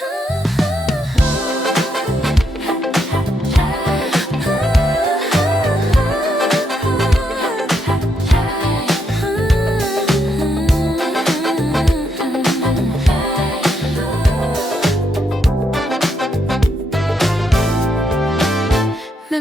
มั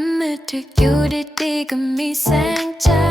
นมืดดึกอยู่ดีๆก็มีแสงจ้า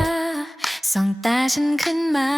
ส่องตาฉันขึ้นมา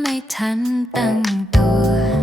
ไม่ทันตั้งตัว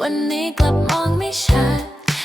วันนี้กลับมองไม่ชัด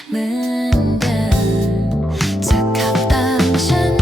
เหมือนเดิมเธอขับตามฉัน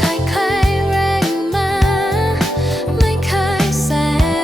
ค่อยๆเร่งมา ไม่เคยแซ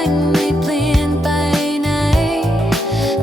งไม่เปลี่ยนไปไหน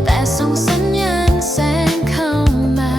แต่ส่งสัญญาณแสงเข้ามา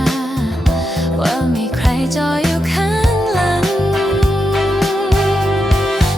ว่ามีใครจอยอยู่ข้างหลัง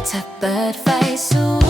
ถ้าเปิดไฟสูง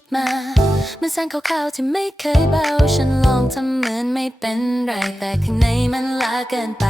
ดมา มันแสงขาวๆที่ไม่เคยเบา ฉันลองทำเหมือนไม่เป็นไร แต่ข้างในมันลาเกินไป